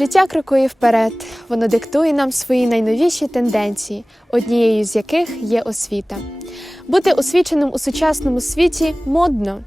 Життя крокує вперед, воно диктує нам свої найновіші тенденції, однією з яких є освіта. Бути освіченим у сучасному світі модно.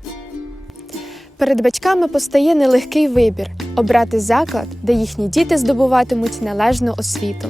Перед батьками постає нелегкий вибір обрати заклад, де їхні діти здобуватимуть належну освіту.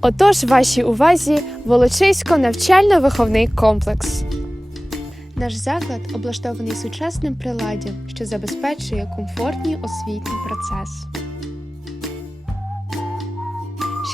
Отож, вашій увазі Волочисько навчально-виховний комплекс. Наш заклад облаштований сучасним приладдям, що забезпечує комфортний освітній процес.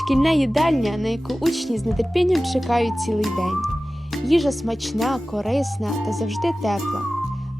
Шкільна їдальня, на яку учні з нетерпінням чекають цілий день. Їжа смачна, корисна та завжди тепла.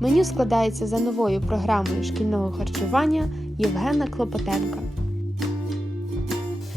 Меню складається за новою програмою шкільного харчування Євгена Клопотенка.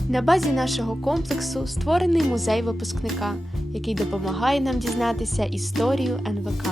На базі нашого комплексу створений музей випускника, який допомагає нам дізнатися історію НВК.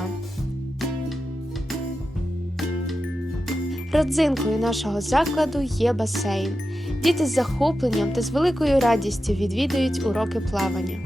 Родзинкою нашого закладу є басейн. Діти з захопленням та з великою радістю відвідують уроки плавання.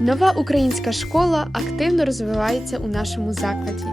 Нова українська школа активно розвивається у нашому закладі.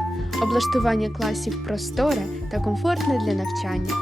Облаштування класів просторе та комфортне для навчання.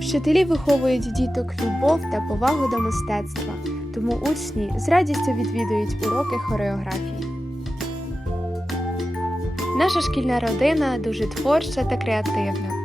Вчителі виховують діток любов та повагу до мистецтва, тому учні з радістю відвідують уроки хореографії. Наша шкільна родина дуже творча та креативна.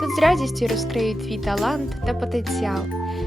Тут з радістю розкриють твій талант та потенціал.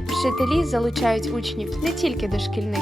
Вчителі залучають учнів не тільки до шкільних,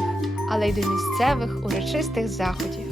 але й до місцевих урочистих заходів.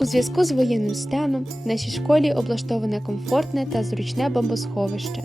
У зв'язку з воєнним станом в нашій школі облаштоване комфортне та зручне бомбосховище.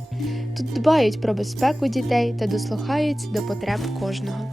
Тут дбають про безпеку дітей та дослухаються до потреб кожного.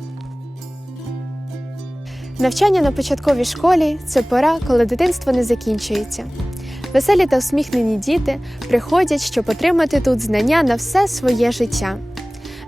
Навчання на початковій школі це пора, коли дитинство не закінчується. Веселі та усміхнені діти приходять, щоб отримати тут знання на все своє життя.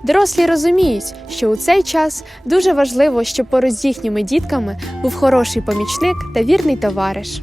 Дорослі розуміють, що у цей час дуже важливо, щоб поруч з їхніми дітками був хороший помічник та вірний товариш.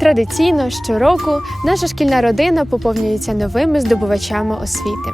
Традиційно щороку наша шкільна родина поповнюється новими здобувачами освіти.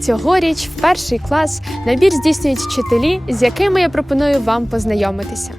Цьогоріч в перший клас набір здійснюють вчителі, з якими я пропоную вам познайомитися.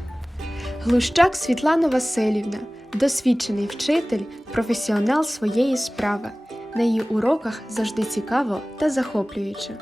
Глущак Світлана Васильівна досвідчений вчитель, професіонал своєї справи. На її уроках завжди цікаво та захоплююче.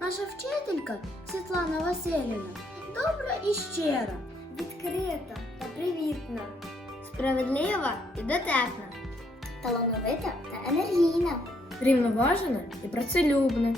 Наша вчителька Світлана Васильівна добра і щира, відкрита та привітна, справедлива і дотепна, талановита та енергійна, рівноважена і працелюбна.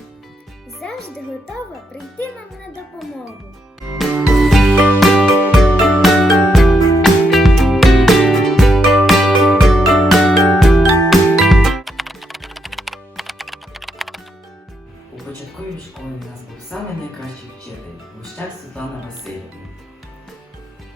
завжди готова прийти нам на допомогу.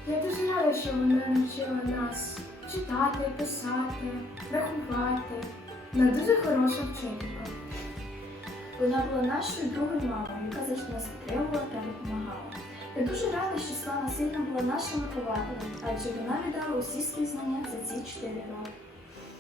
Я дуже рада, що вона навчила нас читати, писати, рахувати. Вона дуже хороша вчителька. Вона була нашою другою мамою, яка завжди нас підтримувала та допомагала. Я дуже рада, що Слава сильно була нашим вихователем, адже вона віддала усі свої знання за ці 4 роки.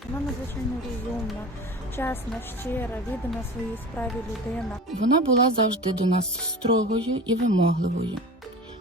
Вона надзвичайно розумна, чесна, щира, віддана своїй справі людина. Вона була завжди до нас строгою і вимогливою,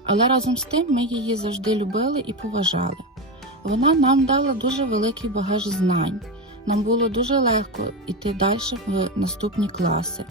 але разом з тим ми її завжди любили і поважали. Вона нам дала дуже великий багаж знань. Нам було дуже легко йти далі в наступні класи.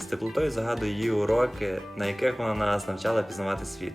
З теплотою згадую її уроки, на яких вона нас навчала пізнавати світ.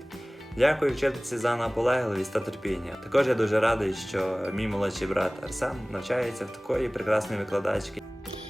Дякую вчительці за наполегливість та терпіння. Також я дуже радий, що мій молодший брат Арсен навчається в такої прекрасної викладачки.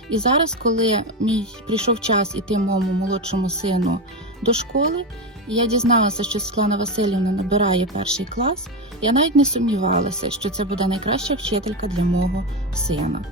І зараз, коли мій прийшов час іти моєму молодшому сину до школи, і я дізналася, що Світлана Васильівна набирає перший клас. Я навіть не сумнівалася, що це буде найкраща вчителька для мого сина.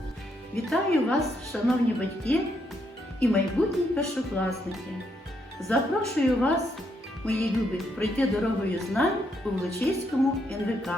Вітаю вас, шановні батьки і майбутні першокласники. Запрошую вас, мої любі, пройти дорогою знань у Волочиському НВК,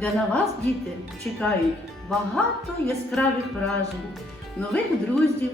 де на вас, діти, чекають багато яскравих вражень, нових друзів,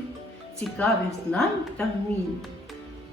цікавих знань та вмінь.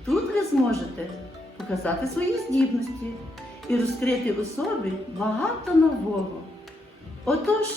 Тут ви зможете показати свої здібності і розкрити у собі багато нового. Отож,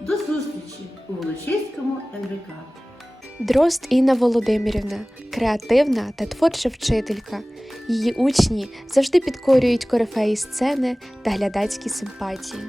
до зустрічі у Волочиському НВК. Дрозд Інна Володимирівна креативна та творча вчителька. Її учні завжди підкорюють корифеї сцени та глядацькі симпатії.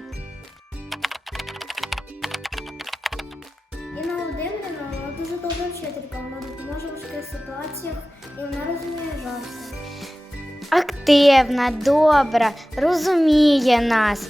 Активна, добра, розуміє нас,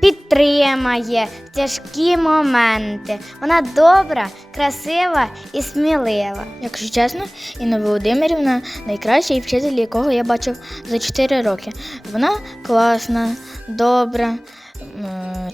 підтримає в тяжкі моменти. Вона добра, красива і смілива. Якщо чесно, Інна Володимирівна найкращий вчитель, якого я бачив за 4 роки. Вона класна, добра,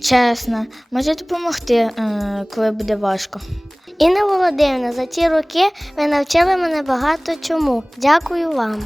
чесна, може допомогти, е, коли буде важко. Інна Володимирівна, за ці роки ви навчили мене багато чому. Дякую вам.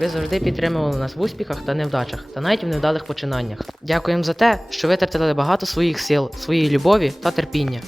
Ви завжди підтримували нас в успіхах та невдачах, та навіть в невдалих починаннях. Дякуємо за те, що витратили багато своїх сил, своєї любові та терпіння.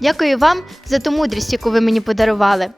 Дякую вам за ту мудрість, яку ви мені подарували,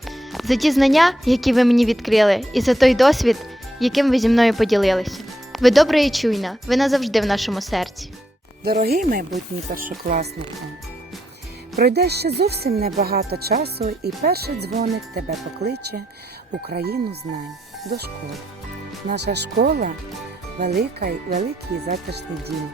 за ті знання, які ви мені відкрили, і за той досвід, яким ви зі мною поділилися. Ви добра і чуйна, ви назавжди в нашому серці. Дорогий майбутній першокласнику, пройде ще зовсім небагато часу, і перший дзвоник тебе покличе Україну знань до школи. Наша школа велика й великий і затишний дім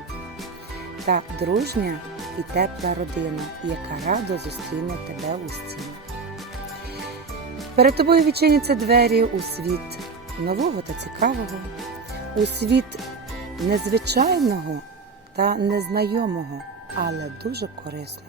та дружня і тепла родина, яка радо зустріне тебе у стіні. Перед тобою відчиняться двері у світ нового та цікавого, у світ незвичайного та незнайомого, але дуже корисного.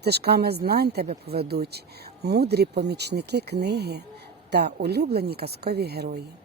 Стежками знань тебе поведуть мудрі помічники книги та улюблені казкові герої.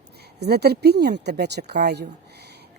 З нетерпінням тебе чекаю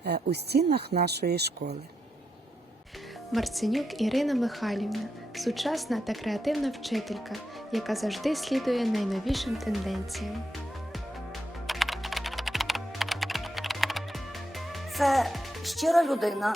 е, у стінах нашої школи. Марценюк Ірина Михайлівна сучасна та креативна вчителька, яка завжди слідує найновішим тенденціям. Це щира людина,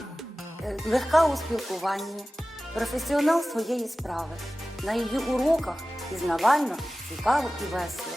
е, легка у спілкуванні, професіонал своєї справи. На її уроках пізнавально, цікаво і весело.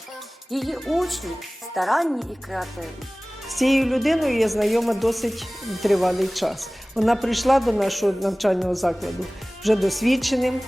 Її учні старанні і креативні. З цією людиною я знайома досить тривалий час. Вона прийшла до нашого навчального закладу вже досвідченим,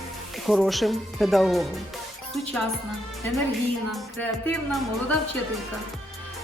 хорошим педагогом. Сучасна, енергійна, креативна, молода вчителька.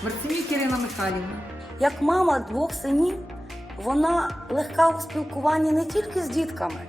Марцинюк Ірина Михайлівна. Як мама двох синів, вона легка у спілкуванні не тільки з дітками,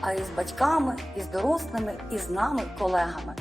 а й з батьками, і з дорослими, і з нами, колегами.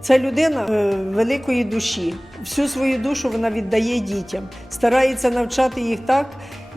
Це людина е, великої душі. Всю свою душу вона віддає дітям, старається навчати їх так,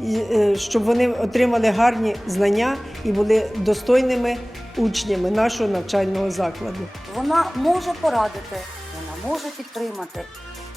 е, щоб вони отримали гарні знання і були достойними учнями нашого навчального закладу. Вона може порадити, вона може підтримати,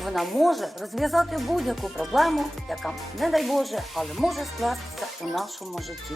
вона може розв'язати будь-яку проблему, яка, не дай Боже, але може скластися у нашому житті.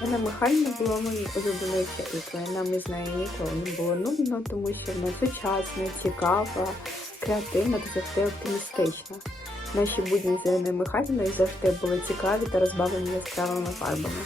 Вона Михайлівна була моєю улюбленою. Нам із нею ніколи не було нудно, тому що вона сучасна, цікава, креативна та завжди оптимістична. Наші будні з Іриною Михайлівною завжди були цікаві та розбавлені яскравими фарбами.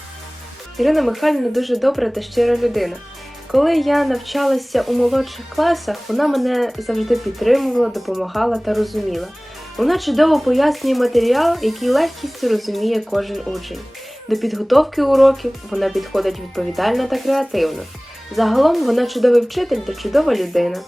Ірина Михайлівна дуже добра та щира людина. Коли я навчалася у молодших класах, вона мене завжди підтримувала, допомагала та розуміла. Вона чудово пояснює матеріал, який легкістю розуміє кожен учень. До підготовки уроків вона підходить відповідально та креативно. Загалом вона чудовий вчитель та чудова людина.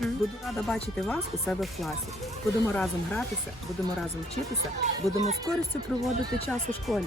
Буду рада бачити вас у себе в класі. Будемо разом гратися, будемо разом вчитися, будемо з користю проводити час у школі.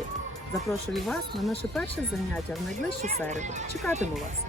Запрошую вас на наше перше заняття в найближчу середу. Чекатиму вас.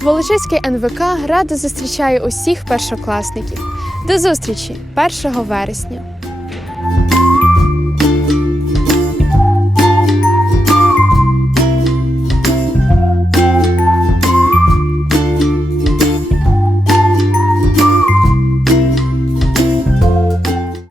Волочиський НВК радо зустрічає усіх першокласників. До зустрічі 1 вересня!